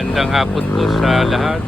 magandang hapon po sa lahat.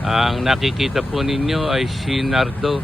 Ang nakikita po ninyo ay si Nardo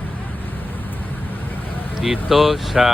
dito sa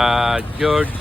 George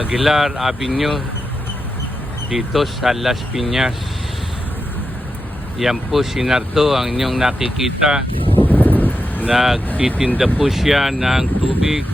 Aguilar Avenue dito sa Las Piñas. Yan po si Nardo ang inyong nakikita. Nagtitinda po siya ng tubig.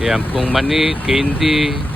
Yan pong mani, candy.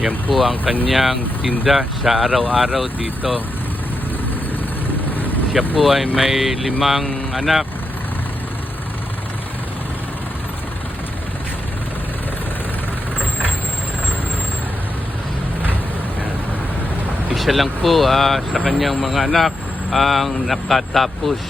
Yan po ang kanyang tinda sa araw-araw dito. Siya po ay may limang anak. Isa lang po ah, sa kanyang mga anak ang nakatapos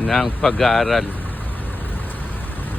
ng pag-aaral.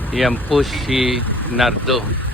Yan po si Nardo.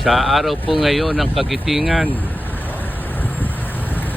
Sa araw po ngayon ng kagitingan,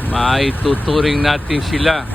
maituturing natin sila,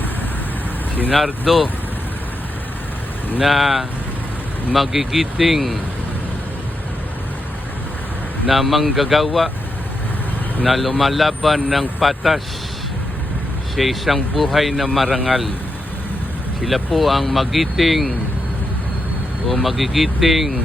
si Nardo, na magigiting na manggagawa na lumalaban ng patas sa isang buhay na marangal. Sila po ang magiting o magigiting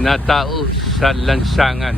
na tao sa lansangan.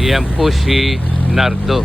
Iyan po si Nardo.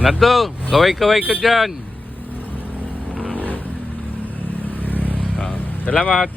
Nardo, kaway-kaway ka dyan. Ah, salamat.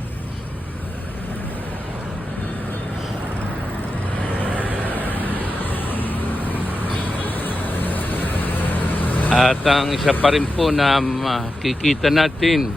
At ang isa pa rin po na makikita natin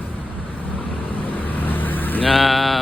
na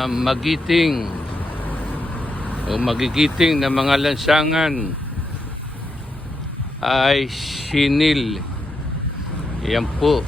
magiting o magigiting na mga lansangan ay sinil. Yan po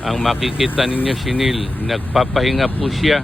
ang makikita ninyo sinil. Nagpapahinga po siya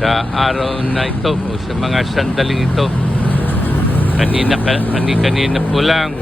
sa araw na ito o sa mga sandaling ito. Kanina, kanina, po lang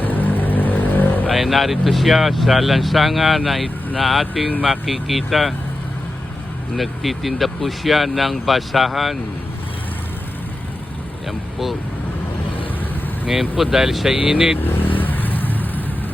ay narito siya sa lansangan na, na ating makikita. Nagtitinda po siya ng basahan. Yan po. Ngayon po dahil sa init,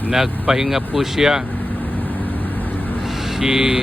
nagpahinga po siya. Si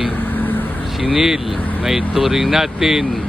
Sinil, may turing natin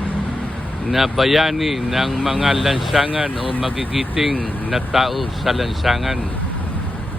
na bayani ng mga lansangan o magigiting na tao sa lansangan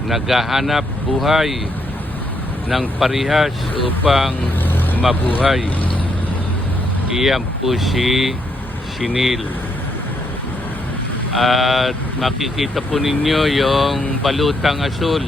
naghahanap buhay ng parihas upang mabuhay. Iyan po si Sinil. At makikita po ninyo yung balutang asul.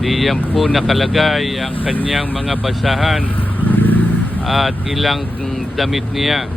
Diyan po nakalagay ang kanyang mga basahan at ilang damit niya.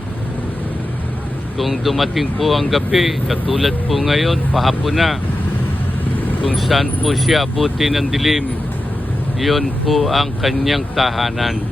Kung dumating po ang gabi, katulad po ngayon, pahapon na, kung saan po siya abuti ng dilim, yun po ang kanyang tahanan.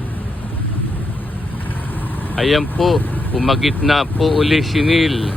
Ayan po, umagit na po uli si Neil.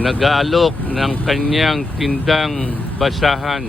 Nag-aalok ng kanyang tindang basahan.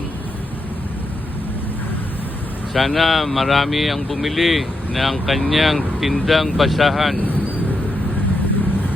Sana marami ang bumili ng kanyang tindang basahan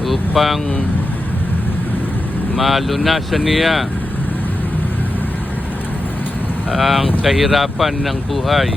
upang malunasan niya ang kahirapan ng buhay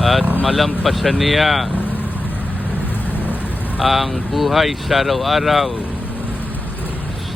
at malampasan niya ang buhay sa araw-araw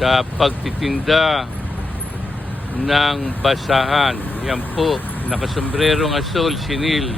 sa pagtitinda ng basahan. Yan po, nakasombrerong asol, sinil.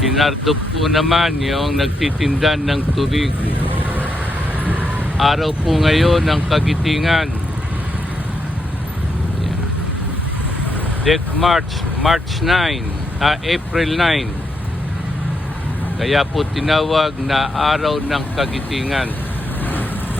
Sinardo po naman yung nagtitinda ng tubig. Araw po ngayon ng kagitingan. That March, March 9, ah, April 9. Kaya po tinawag na araw ng kagitingan.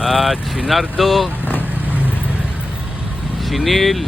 At Sinardo, Sinil,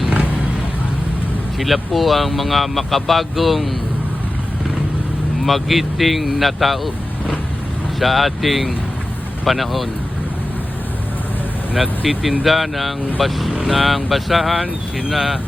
sila po ang mga makabagong magiting na tao sa ating panahon. Nagtitinda ng, bas, ng basahan sina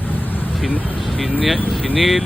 sin, sinil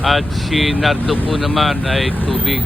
At si Nardo po naman ay tubig.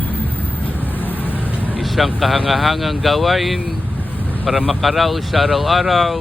Isang kahangahangang gawain para makaraos sa araw-araw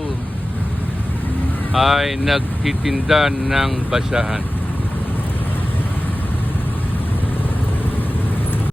ay nagtitinda ng basahan.